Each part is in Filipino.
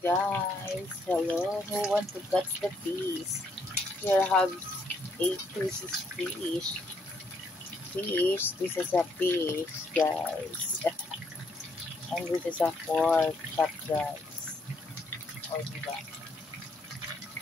Guys, hello. Who want to catch the fish? Here have eight pieces fish. Fish. This is a fish, guys. and this is a pork cup, guys. Oh, diba?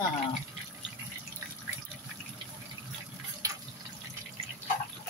Ah.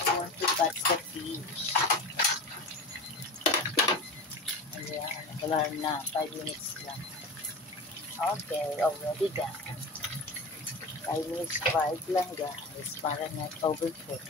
I want to catch the fish. Ayan, nag-alarm na. 5 minutes lang. Okay, already done. 5 minutes 5 lang guys, para not overcook.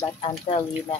But until you na,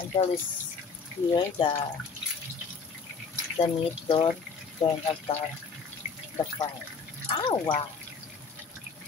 until it's clear the the meat don't turn off the, the fire. Oh wow!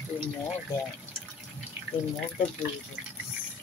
Remove it. Remove the grease.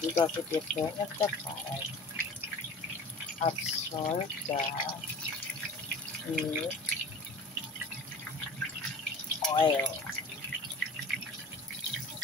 Because if you turn off the fire, absorb the meat oil.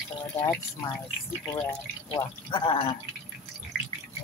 So that's my secret. Wow.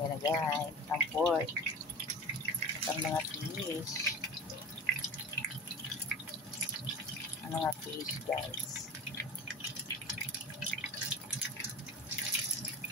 Ayan na guys, ang pork. At ang mga fish. Ang mga fish guys.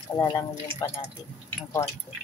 Palalanguyin pa natin ng konti.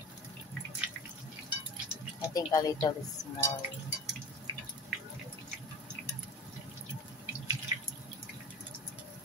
I think a little is more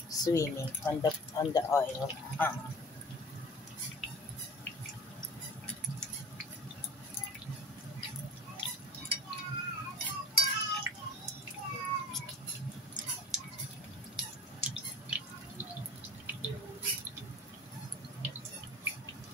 swimming on the on the oil. Uh.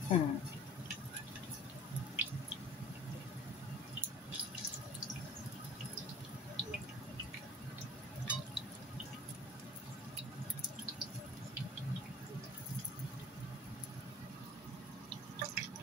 Hmm.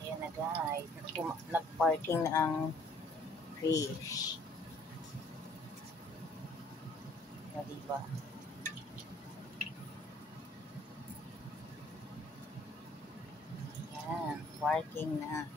Ayan na guys. Nag- Nag-parking na ang fish. O, diba? Ayan. Parking na.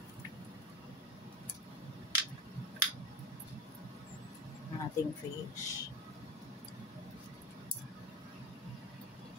Ating fish.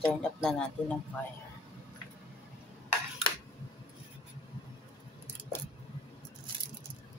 Turn up na natin ang fire.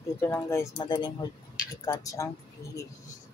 Dito lang guys, madaling i-catch ang fish.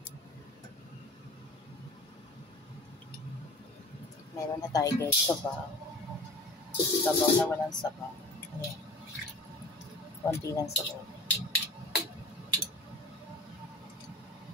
Meron na tayo guys sabaw. Sabaw na walang sabaw. Ayan. Konti lang sabaw.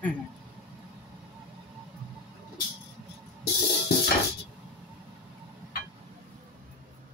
Mm.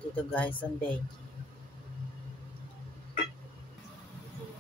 Dito guys, ang veggie.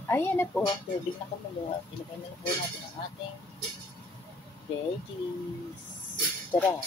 Ayan na po, tubig na kumulo. Na po natin ang ating veggies. Tara.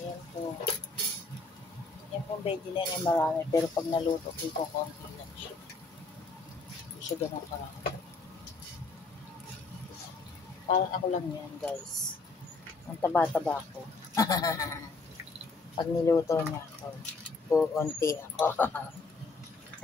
Ayan po. Ayan po veggie na yan marami. Pero pag naluto po ito, konti lang siya. Hindi siya ganun karami. Parang ako lang yan, guys. Ang taba-taba ko. pag niluto niya ako, puunti ako.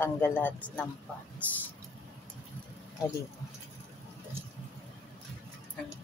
tanggalat ng parts. Hmm.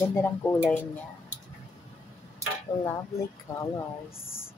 Ganda ng kulay niya. Lovely colors.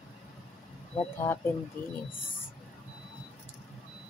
What happened this?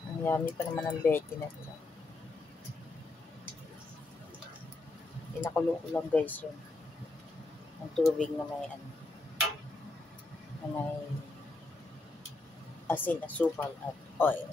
Ang yummy pa naman ng Betty na ito. Pinakulo ko lang guys yun ang tubig na may ano na may asin, asukal at oil.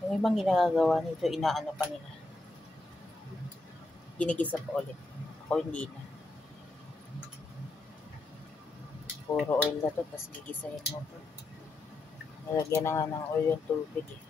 Yung ibang ginagawa nito, inaano pa nila. Ginigisa pa ulit. Ako hindi na. Puro oil na to, tapos gigisahin mo po. Nalagyan na nga ng oil yung tubig eh.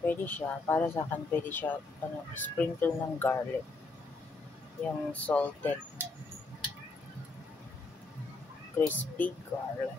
Pwede siya, para sa akin, pwede siya, ano, sprinkle ng garlic yung salted crispy garlic.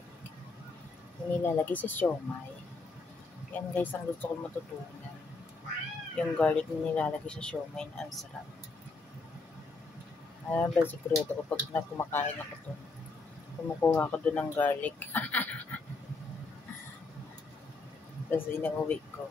Nilalagay sa siomay. Yan guys, ang gusto ko matutunan. Yung garlic na nilalagay sa siomay ang sarap. Ayan ba sikreto ko pag na kumakain ako to. Kumukuha ko doon ng garlic. Tapos inauwi ko.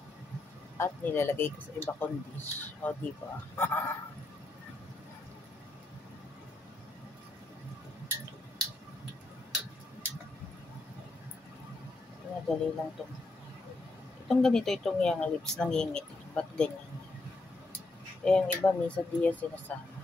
At nilalagay ko sa iba kong dish. O, di Madali lang to. Itong ganito, itong yung lips nangingit. Ba't ganyan? Eh, yung iba, minsan di yan sinasama.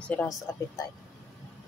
Sira sa appetite.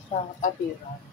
Sa appearance.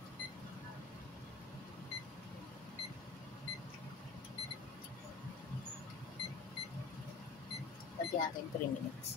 Lagyan natin 3 minutes.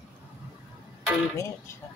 3 minutes siya.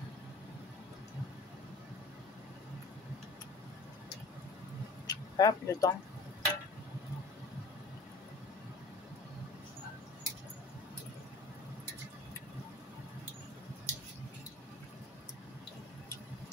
Sarap nito.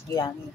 Yan.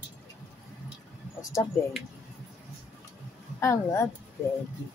Basta veggie. I love veggie.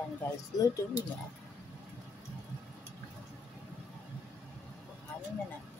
Yan guys, luto na. Ano na natin?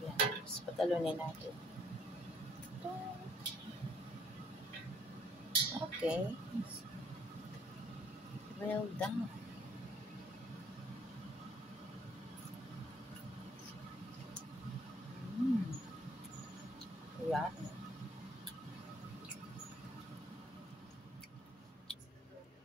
Yan, tapos patalunin natin. Okay. Well done. Yan.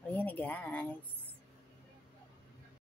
Ayan na guys.